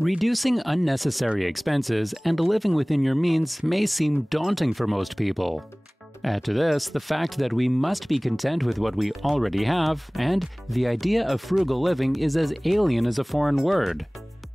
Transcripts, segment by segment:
Reducing unnecessary expenses and living within your means may seem daunting for most people. Add to this the fact that we must be content with what we already have, and the idea of frugal living is as alien as a foreign word.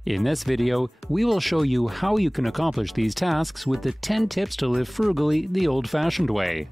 In this video, we will show you how you can accomplish these tasks with the 10 tips to live frugally the old-fashioned way.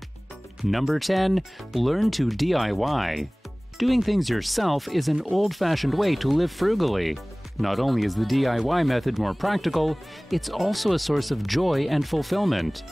Number 10. Learn to DIY. Doing things yourself is an old-fashioned way to live frugally. Not only is the DIY method more practical, it's also a source of joy and fulfillment.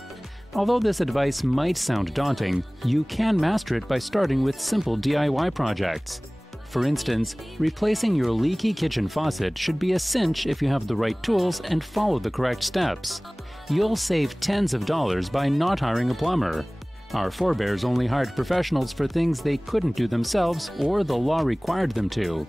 Although this advice might sound daunting, you can master it by starting with simple DIY projects. For instance, replacing your leaky kitchen faucet should be a cinch if you have the right tools and follow the correct steps. You'll save tens of dollars by not hiring a plumber. Our forebears only hired professionals for things they couldn't do themselves or the law required them to.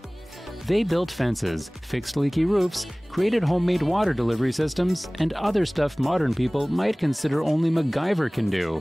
They built fences, fixed leaky roofs, created homemade water delivery systems, and other stuff modern people might consider only MacGyver can do.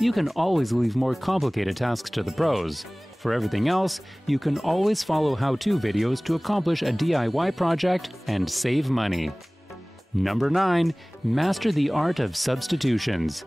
You can always leave more complicated tasks to the pros. For everything else, you can always follow how-to videos to accomplish a DIY project and save money. Number 9. Master the art of substitutions.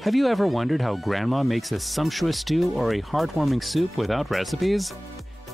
Have you ever wondered how grandma makes a sumptuous stew or a heartwarming soup without recipes?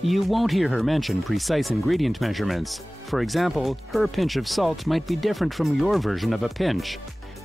You won't hear her mention precise ingredient measurements. For example, her pinch of salt might be different from your version of a pinch.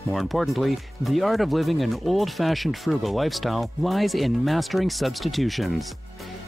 More importantly, the art of living an old-fashioned frugal lifestyle lies in mastering substitutions.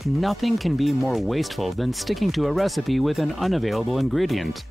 Nothing can be more wasteful than sticking to a recipe with an unavailable ingredient.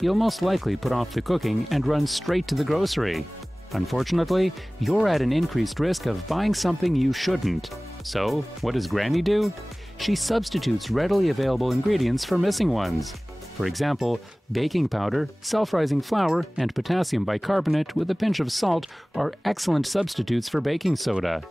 You'll most likely put off the cooking and run straight to the grocery. Unfortunately, you're at an increased risk of buying something you shouldn't. So, what does Granny do? She substitutes readily available ingredients for missing ones. For example, baking powder, self-rising flour, and potassium bicarbonate with a pinch of salt are excellent substitutes for baking soda.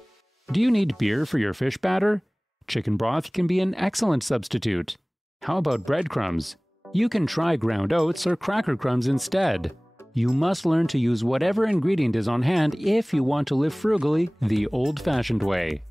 Do you need beer for your fish batter? Chicken broth can be an excellent substitute. How about breadcrumbs? You can try ground oats or cracker crumbs instead. You must learn to use whatever ingredient is on hand if you want to live frugally the old-fashioned way.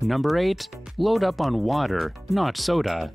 Number 8. Load up on water, not soda.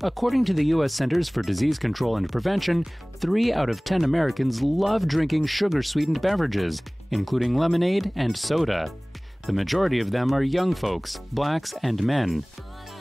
According to the U.S. Centers for Disease Control and Prevention, 3 out of 10 Americans love drinking sugar-sweetened beverages, including lemonade and soda. The majority of them are young folks, blacks, and men.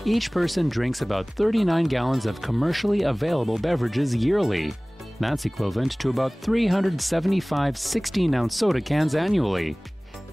Each person drinks about 39 gallons of commercially available beverages yearly. That's equivalent to about 375 16-ounce soda cans annually.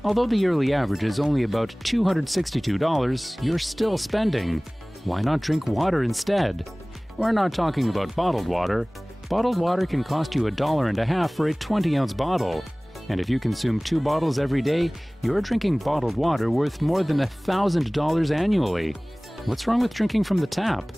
Although the yearly average is only about $262, you're still spending. Why not drink water instead? We're not talking about bottled water. Bottled water can cost you a dollar and a half for a 20-ounce bottle. And if you consume two bottles every day, you're drinking bottled water worth more than $1,000 annually. What's wrong with drinking from the tap?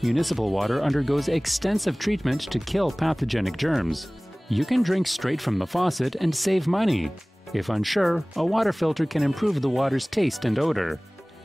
Municipal water undergoes extensive treatment to kill pathogenic germs. You can drink straight from the faucet and save money. If unsure, a water filter can improve the water's taste and odor.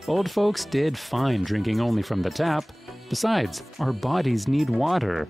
Old folks did fine drinking only from the tap. Besides, our bodies need water.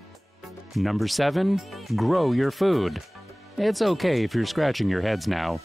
Number 7. Grow your food. It's okay if you're scratching your heads now.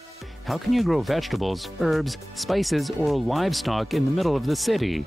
How can you grow vegetables, herbs, spices, or livestock in the middle of the city?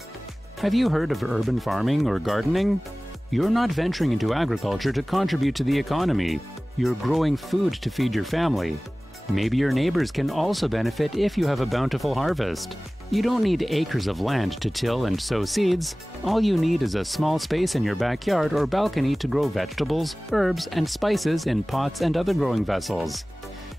Have you heard of urban farming or gardening? You're not venturing into agriculture to contribute to the economy. You're growing food to feed your family. Maybe your neighbors can also benefit if you have a bountiful harvest. You don't need acres of land to till and sow seeds. All you need is a small space in your backyard or balcony to grow vegetables, herbs, and spices in pots and other growing vessels.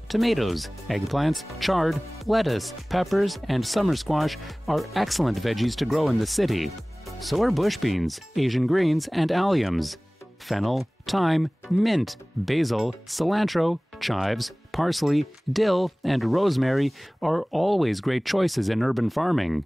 Tomatoes, eggplants, chard, lettuce, peppers, and summer squash are excellent veggies to grow in the city. So are bush beans, Asian greens, and alliums. Fennel, thyme, mint, basil, cilantro, chives, parsley, dill, and rosemary are always great choices in urban farming.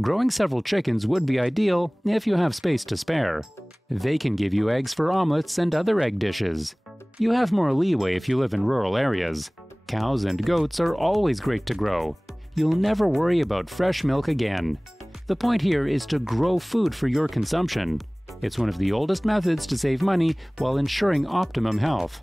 Growing several chickens would be ideal if you have space to spare. They can give you eggs for omelets and other egg dishes. You have more leeway if you live in rural areas. Cows and goats are always great to grow. You'll never worry about fresh milk again. The point here is to grow food for your consumption. It's one of the oldest methods to save money while ensuring optimum health.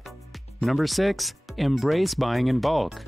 Number 6. Embrace buying in bulk.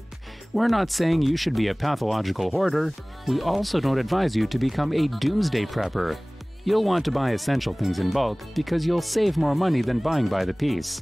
We're not saying you should be a pathological hoarder. We also don't advise you to become a doomsday prepper. You'll want to buy essential things in bulk because you'll save more money than buying by the piece.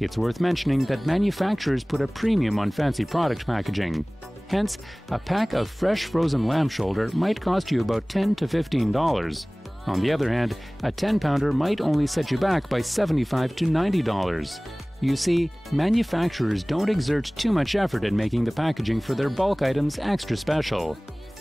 It's worth mentioning that manufacturers put a premium on fancy product packaging. Hence, a pack of fresh frozen lamb shoulder might cost you about 10 to $15. On the other hand, a 10 pounder might only set you back by 75 to $90. You see, manufacturers don't exert too much effort in making the packaging for their bulk items extra special.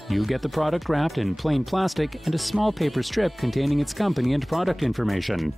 You get the product wrapped in plain plastic and a small paper strip containing its company and product information.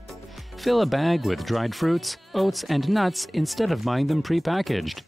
Fill a bag with dried fruits, oats, and nuts instead of buying them pre-packaged.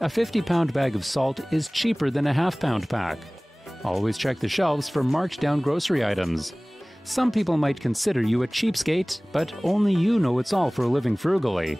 A 50 pound bag of salt is cheaper than a half pound pack. Always check the shelves for marked down grocery items. Some people might consider you a cheapskate, but only you know it's all for living frugally.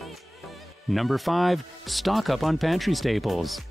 Number 5. Stock up on pantry staples.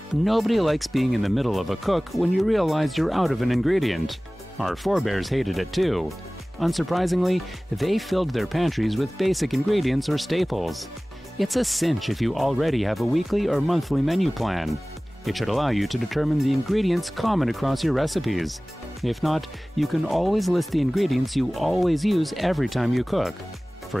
Nobody likes being in the middle of a cook when you realize you're out of an ingredient. Our forebears hated it too. Unsurprisingly, they filled their pantries with basic ingredients or staples. It's a cinch if you already have a weekly or monthly menu plan. It should allow you to determine the ingredients common across your recipes. If not, you can always list the ingredients you always use every time you cook. For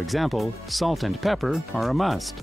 example, salt and pepper are a must.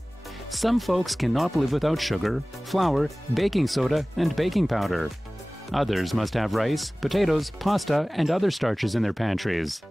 Some folks cannot live without sugar, flour, baking soda, and baking powder. Others must have rice, potatoes, pasta, and other starches in their pantries.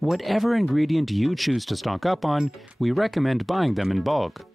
Whatever ingredient you choose to stock up on, we recommend buying them in bulk.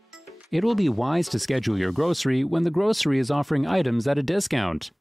It will be wise to schedule your grocery when the grocery is offering items at a discount.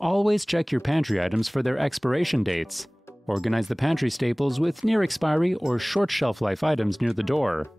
Always check your pantry items for their expiration dates. Organize the pantry staples with near expiry or short shelf life items near the door.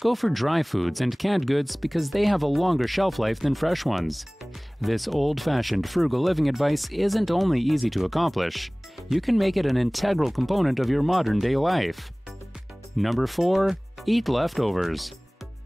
Go for dry foods and canned goods because they have a longer shelf life than fresh ones. This old fashioned frugal living advice isn't only easy to accomplish, you can make it an integral component of your modern day life. Number 4. Eat leftovers.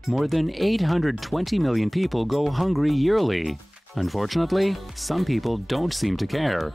More than 820 million people go hungry yearly. Unfortunately, some people don't seem to care.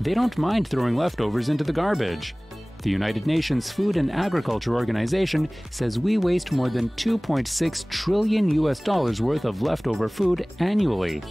They don't mind throwing leftovers into the garbage. The United Nations Food and Agriculture Organization says we waste more than 2.6 trillion US dollars worth of leftover food annually.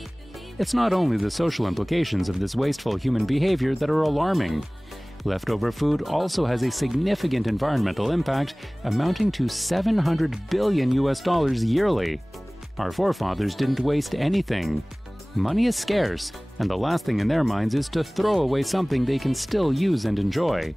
It's not only the social implications of this wasteful human behavior that are alarming. Leftover food also has a significant environmental impact amounting to 700 billion US dollars yearly. Our forefathers didn't waste anything. Money is scarce, and the last thing in their minds is to throw away something they can still use and enjoy.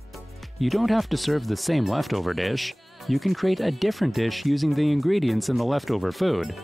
You don't have to serve the same leftover dish. You can create a different dish using the ingredients in the leftover food.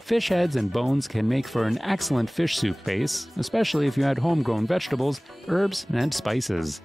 Fish heads and bones can make for an excellent fish soup base, especially if you add homegrown vegetables, herbs, and spices.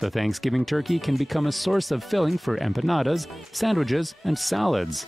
The Thanksgiving turkey can become a source of filling for empanadas, sandwiches, and salads.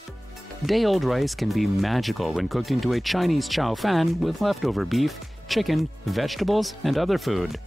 Day old rice can be magical when cooked into a Chinese chow fan with leftover beef, chicken, vegetables, and other food.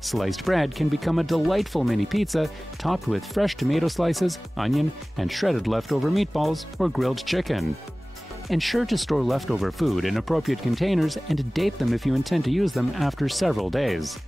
Sliced bread can become a delightful mini pizza topped with fresh tomato slices, onion, and shredded leftover meatballs or grilled chicken. Ensure to store leftover food in appropriate containers and date them if you intend to use them after several days.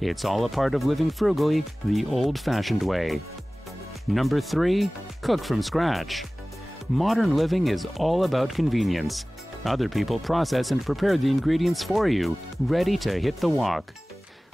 It's all a part of living frugally the old fashioned way. Number 3. Cook from scratch. Modern living is all about convenience. Other people process and prepare the ingredients for you, ready to hit the wok.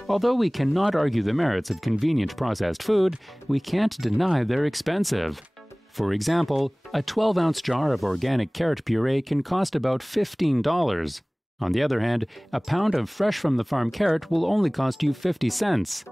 Although we cannot argue the merits of convenient processed food, we can't deny they're expensive. For example, a 12 ounce jar of organic carrot puree can cost about $15. On the other hand, a pound of fresh from the farm carrot will only cost you 50 cents.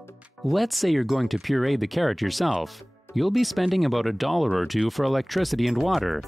Let's say you're going to puree the carrot yourself. You'll be spending about a dollar or two for electricity and water.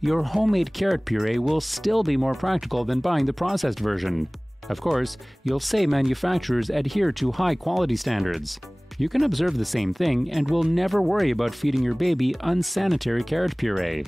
Your homemade carrot puree will still be more practical than buying the processed version. Of course, you'll say manufacturers adhere to high quality standards. You can observe the same thing and will never worry about feeding your baby unsanitary carrot puree.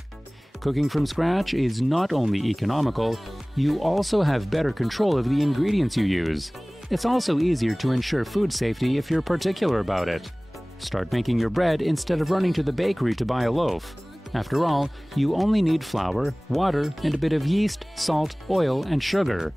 Cooking from scratch is not only economical, you also have better control of the ingredients you use. It's also easier to ensure food safety if you're particular about it. Start making your bread instead of running to the bakery to buy a loaf. After all, you only need flour, water, and a bit of yeast, salt, oil, and sugar.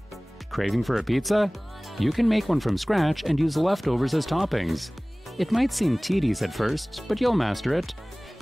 Craving for a pizza? You can make one from scratch and use leftovers as toppings. It might seem tedious at first, but you'll master it.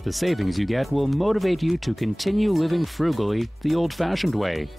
The savings you get will motivate you to continue living frugally the old fashioned way.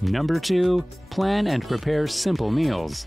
Number 2. Plan and prepare simple meals.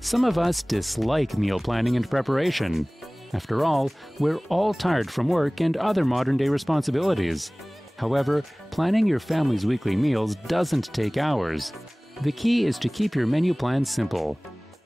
Some of us dislike meal planning and preparation. After all, we're all tired from work and other modern day responsibilities. However, planning your family's weekly meals doesn't take hours. The key is to keep your menu plan simple.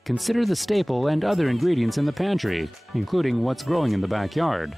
Consider the staple and other ingredients in the pantry, including what's growing in the backyard.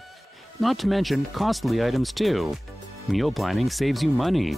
Not to mention costly items too. Meal planning saves you money.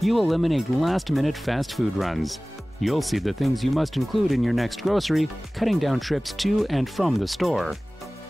You eliminate last minute fast food runs. You'll see the things you must include in your next grocery, cutting down trips to and from the store.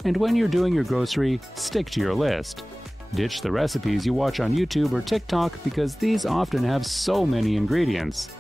And when you're doing your grocery, stick to your list. Ditch the recipes you watch on YouTube or TikTok because these often have so many ingredients.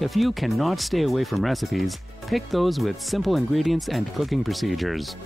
If you cannot stay away from recipes, Pick those with simple ingredients and cooking procedures.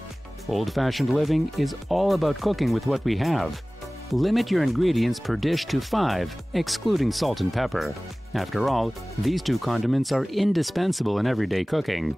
Old fashioned living is all about cooking with what we have. Limit your ingredients per dish to five, excluding salt and pepper. After all, these two condiments are indispensable in everyday cooking.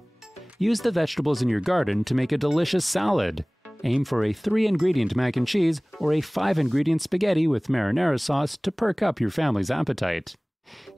Use the vegetables in your garden to make a delicious salad. Aim for a 3 ingredient mac and cheese or a 5 ingredient spaghetti with marinara sauce to perk up your family's appetite.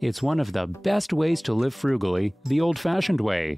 It's one of the best ways to live frugally, the old fashioned way.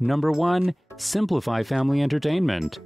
Number 1. Simplify family entertainment.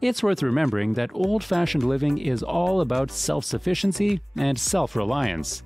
It's worth remembering that old fashioned living is all about self sufficiency and self reliance.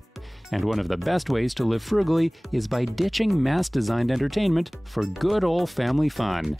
And one of the best ways to live frugally is by ditching mass designed entertainment for good old family fun.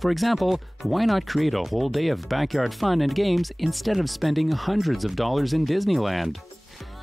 For example, why not create a whole day of backyard fun and games instead of spending hundreds of dollars in Disneyland?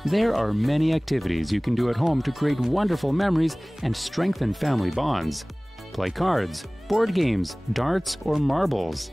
There are many activities you can do at home to create wonderful memories and strengthen family bonds. Play cards, board games, darts, or marbles.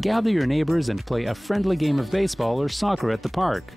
Gather your neighbors and play a friendly game of baseball or soccer at the park.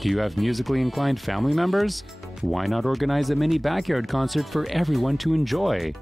Do you have musically inclined family members? Why not organize a mini backyard concert for everyone to enjoy?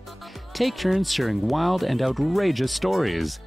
Take turns sharing wild and outrageous stories.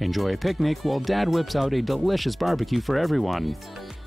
Enjoy a picnic while dad whips out a delicious barbecue for everyone.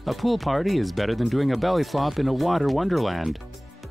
A pool party is better than doing a belly flop in a water wonderland.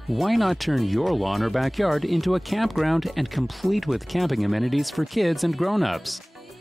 Why not turn your lawn or backyard into a campground and complete with camping amenities for kids and grown-ups?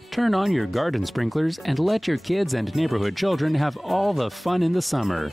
Turn on your garden sprinklers and let your kids and neighborhood children have all the fun in the summer.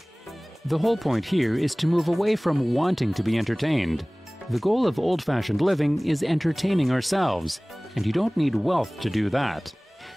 The whole point here is to move away from wanting to be entertained. The goal of old fashioned living is entertaining ourselves, and you don't need wealth to do that.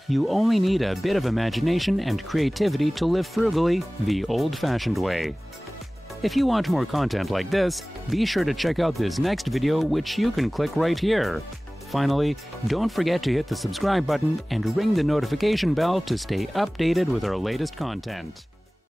You only need a bit of imagination and creativity to live frugally the old fashioned way. If you want more content like this, be sure to check out this next video which you can click right here. Finally, don't forget to hit the subscribe button and ring the notification bell to stay updated with our latest content.